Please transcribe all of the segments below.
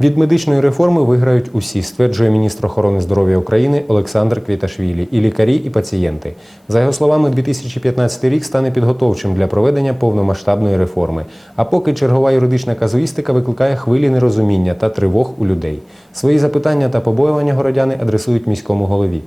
Від медичної реформи виграють усі, стверджує міністр охорони здоров'я України Олександр Квіташвілі, і лікарі, і пацієнти. За його словами, 2015 рік стане підготовчим для проведення повномасштабної реформи. А поки чергова юридична казуїстика викликає хвилі нерозуміння та тривог у людей. Свої запитання та побоювання городяни адресують міському голові.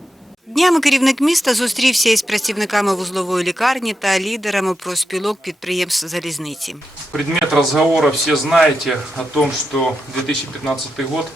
Днями керівник міста зустрівся із працівниками вузлової лікарні та лідерами профспілок підприємств залізниці. Предмет разговора все знаете о том, что 2015 год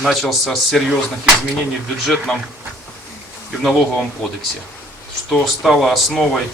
начался с серьезных изменений в бюджетном и в налоговом кодексе, что стало основой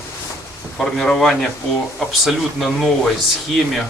формирования по абсолютно новой схеме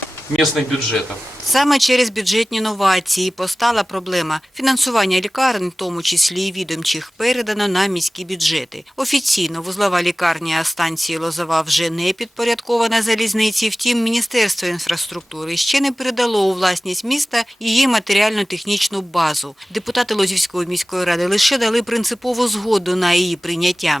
местных бюджетов. Саме через бюджетні новації постала проблема фінансування лікарень, в тому числі і відомчих, передано на міські бюджети. Офіційно вузлова лікарня станції Лозова вже не підпорядкована залізниці. Втім, Міністерство інфраструктури ще не передало у власність міста її матеріально-технічну базу. Депутати Лозівської міської ради лише дали принципову згоду на її прийняття.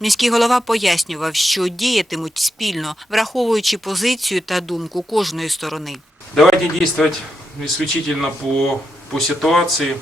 Міський голова пояснював, що діятимуть спільно, враховуючи позицію та думку кожної сторони. Давайте действовать исключительно по, по ситуации.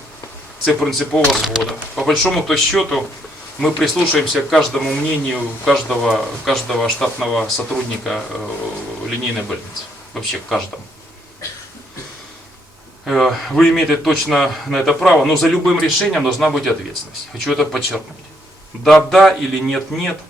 Це принципова згода. По большому то счету мы прислушаемся к каждому мнению каждого, каждого штатного сотрудника э, линейной больницы. Вообще к каждому. Э, Вы имеете точно на это право, но за любым решением должна быть ответственность. Хочу это подчеркнуть. Да-да или нет-нет.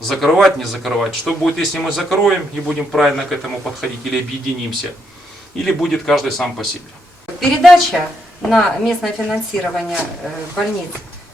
Закрывать, не закрывать. Что будет, если мы закроем и будем правильно к этому подходить или объединимся? Или будет каждый сам по себе? Передача на местное финансирование э, больниц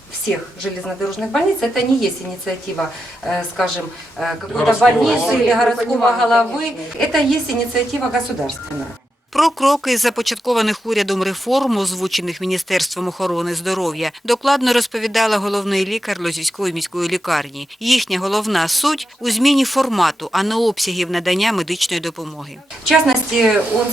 всех железнодорожных больниц, это не есть инициатива, э, скажем, э, какой-то Городского больницы головы. или городского понимаем, головы. Это есть инициатива государственная. Про кроки започаткованих урядом реформ, озвучених Міністерством охорони здоров'я, докладно розповідала головний лікар Лозівської міської лікарні. Їхня головна суть у зміні формату, а не обсягів надання медичної допомоги. В частности, он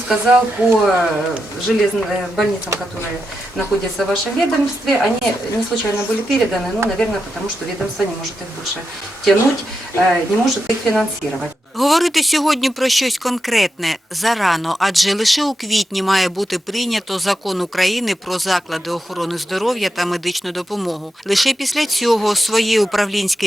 сказал по э, железным э, больницам, которые находятся в вашем ведомстве, они не случайно были переданы, ну, наверное, потому что ведомство не может их больше тянуть, э, не может их финансировать. Говорити сьогодні про щось конкретне зарано, адже лише у квітні має бути прийнято закон України про заклади охорони здоров'я та медичну допомогу. Лише після цього своє управлінське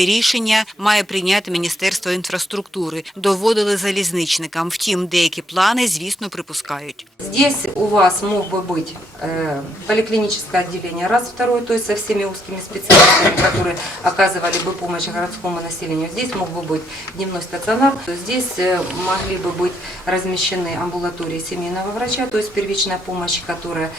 рішення має прийняти Міністерство інфраструктури. Доводили залізничникам. Втім, деякі плани, звісно, припускають. Здесь у вас мог бы быть э, поликлиническое отделение раз, второе, то есть со всеми узкими специалистами, которые оказывали бы помощь городскому населению. Здесь мог бы быть дневной стационар, здесь э, могли бы быть размещены амбулатории семейного врача, то есть первичная помощь, которая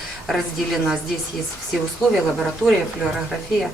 разделена. Здесь есть все условия, лаборатория, флюорография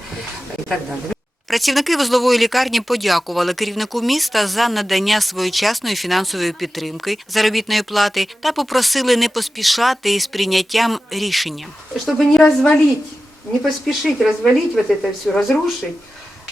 и так далее. Працівники вузлової лікарні подякували керівнику міста за надання своєчасної фінансової підтримки, заробітної плати та попросили не поспішати із прийняттям рішення. чтобы не развалить, не поспешить развалить вот это все, разрушить,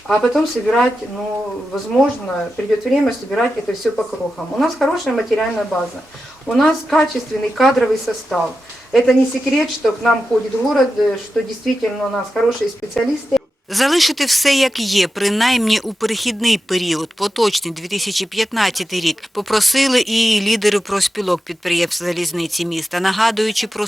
а потом собирать, ну, возможно, придет время собирать это все по крохам. У нас хорошая материальная база, у нас качественный кадровый состав. Это не секрет, что к нам ходит город, э, что действительно у нас хорошие специалисты. Залишити все як є, принаймні у перехідний період, поточний 2015 рік, попросили і лідери профспілок підприємств залізниці міста, нагадуючи про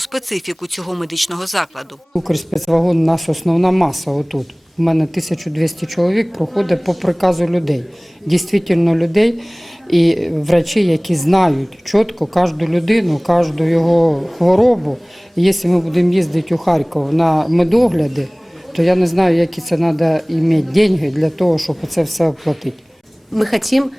специфіку цього медичного закладу. Укрспецвагон – наша основна маса отут. У мене 1200 чоловік проходить по приказу людей. Дійсно людей і врачі, які знають чітко кожну людину, кожну його хворобу. І якщо ми будемо їздити у Харків на медогляди, то я не знаю, які це треба мати гроші для того, щоб це все оплатити. Ми хотим,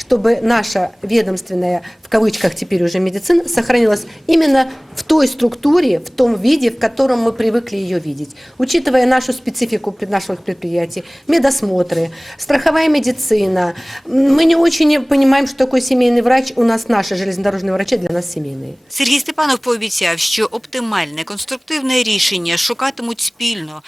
чтобы наша ведомственная, в кавычках теперь уже медицина, сохранилась именно в той структуре, в том виде, в котором мы привыкли ее видеть. Учитывая нашу специфику пред- наших предприятий, медосмотры, страховая медицина, м, мы не очень понимаем, что такое семейный врач. У нас наши железнодорожные врачи для нас семейные. Сергій Степанов пообіцяв, що оптимальне конструктивне рішення шукатимуть спільно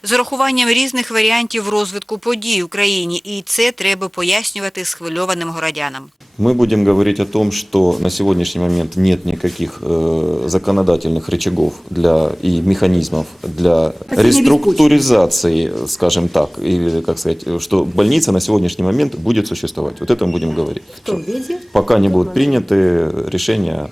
з урахуванням різних варіантів розвитку подій в країні, і це треба пояснювати схвильованим городянам. Мы будем говорить о том, что на сегодняшний момент нет никаких э, законодательных рычагов для, и механизмов для реструктуризации, скажем так, или, как сказать, что больница на сегодняшний момент будет существовать. Вот это мы будем говорить. В том виде, Пока не будут приняты решения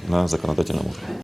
на законодательном уровне.